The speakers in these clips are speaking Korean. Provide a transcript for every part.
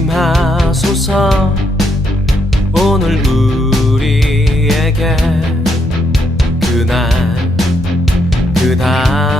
임하소서. 오늘 우리에게 그날 그다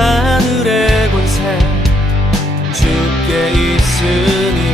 하늘의 권세 주께 있으니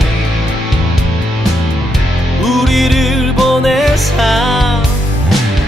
우리를 보내사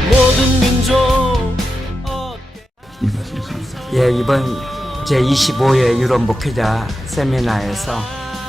모든 민족 예, 이번 제 25회 유럽 목회자 세미나에서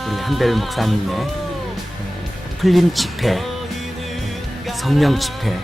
우리 한별 목사님의 에, 풀림 집회, 에, 성령 집회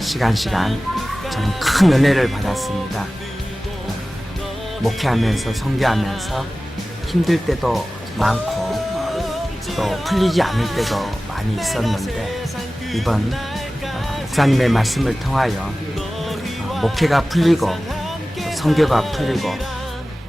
시간 시간 저는 큰 은혜를 받았습니다. 어, 목회하면서 성교하면서 힘들 때도 많고 또 풀리지 않을 때도 많이 있었는데 이번 어, 목사님의 말씀을 통하여 어, 목회가 풀리고 또 성교가 풀리고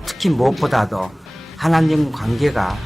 특히 무엇보다도 하나님 관계가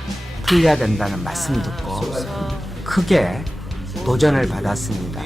풀려야 된다는 말씀 듣고 크게 도전을 받았습니다.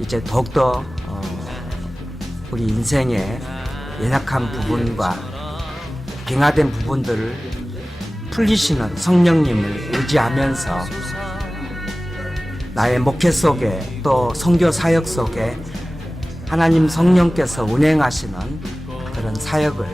이제 더욱더 어, 우리 인생의 연약한 부분과 빙하된 부분들을 풀리시는 성령님을 의지하면서 나의 목회 속에 또 성교 사역 속에 하나님 성령께서 운행하시는 그런 사역을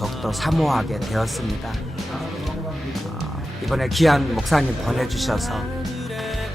더욱더 사모하게 되었습니다. 어, 이번에 귀한 목사님 보내주셔서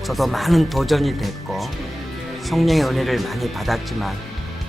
저도 많은 도전이 됐고 성령의 은혜를 많이 받았지만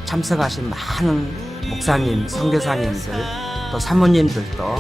참석하신 많은 목사님, 선교사님들 또 사모님들도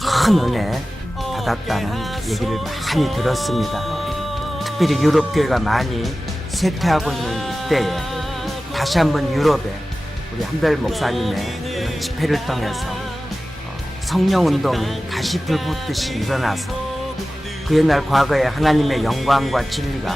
큰 은혜 받았다는 얘기를 많이 들었습니다. 특별히 유럽 교회가 많이 쇠퇴하고 있는 이때에 다시 한번 유럽에 우리 한별 목사님의 집회를 통해서 어, 성령 운동이 다시 불붙듯이 일어나서 그 옛날 과거에 하나님의 영광과 진리가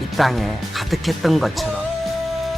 이 땅에 가득했던 것처럼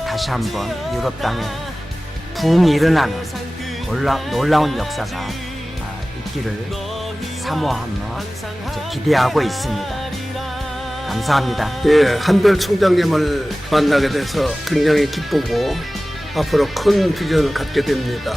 다시 한번 유럽 땅에 부흥이 일어나는 놀라, 놀라운 역사가 아, 있기를 사모하며 기대하고 있습니다. 감사합니다. 예, 한별 총장님을 만나게 돼서 굉장히 기쁘고 앞으로 큰 비전을 갖게 됩니다.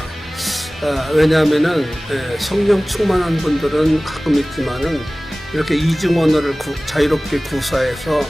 아, 왜냐하면은 예, 성령 충만한 분들은 가끔 있지만은 이렇게 이중 언어를 구- 자유롭게 구사해서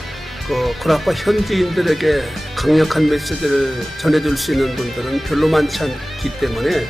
그 크라파 현지인들에게 강력한 메시지를 전해줄 수 있는 분들은 별로 많지 않기 때문에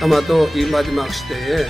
아마도 이 마지막 시대에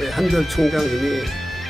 예, 한별 총장님이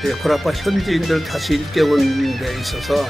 예, 고라파 현지인들 다시 일깨우는 데 있어서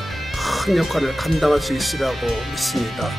큰 역할을 감당할 수 있으라고 믿습니다.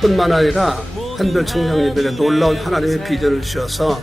뿐만 아니라 한별 총장님에게 놀라운 하나님의 비전을 주셔서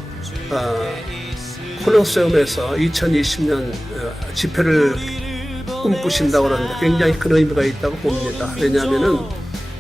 어, 콜로세움에서 2020년 어, 집회를 꿈꾸신다고 그러는데 굉장히 큰 의미가 있다고 봅니다. 왜냐하면은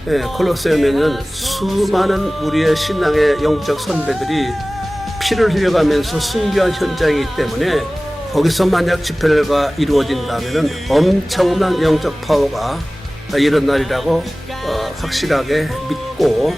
예, 콜로세움에는 수많은 우리의 신앙의 영적 선배들이 피를 흘려가면서 순교한 현장이기 때문에 거기서 만약 집회가 이루어진다면 엄청난 영적 파워가 일어나리라고 어, 확실하게 믿고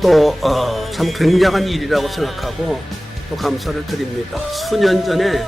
또참 굉장한 일이라고 생각하고 또 감사를 드립니다. 수년 전에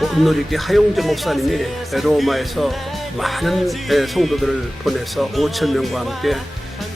온누리기 하용재 목사님이 로마에서 많은 예, 성도들을 보내서 5천 명과 함께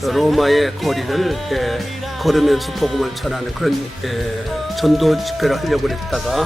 로마의 거리를 예, 걸으면서 복음을 전하는 그런 예, 전도 집회를 하려고 했다가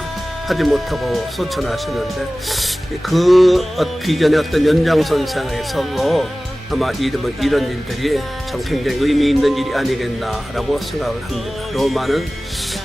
하지 못하고 소천하셨는데 그 어- 비전의 어떤 연장선상에서 아마 이름은 이런 일들이 참 굉장히 의미 있는 일이 아니겠나라고 생각을 합니다. 로마는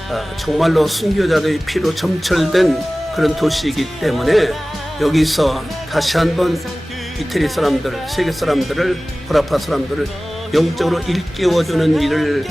아, 정말로 순교자들의 피로 점철된 그런 도시이기 때문에 여기서 다시 한번 이태리 사람들, 세계 사람들을, 호라파 사람들을 영적으로 일깨워주는 일을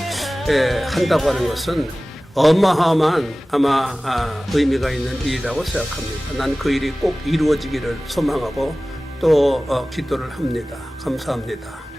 에, 한다고 하는 것은 어마어마한 아마 아, 의미가 있는 일이라고 생각합니다. 난 그 일이 꼭 이루어지기를 소망하고 또 어, 기도를 합니다. 감사합니다.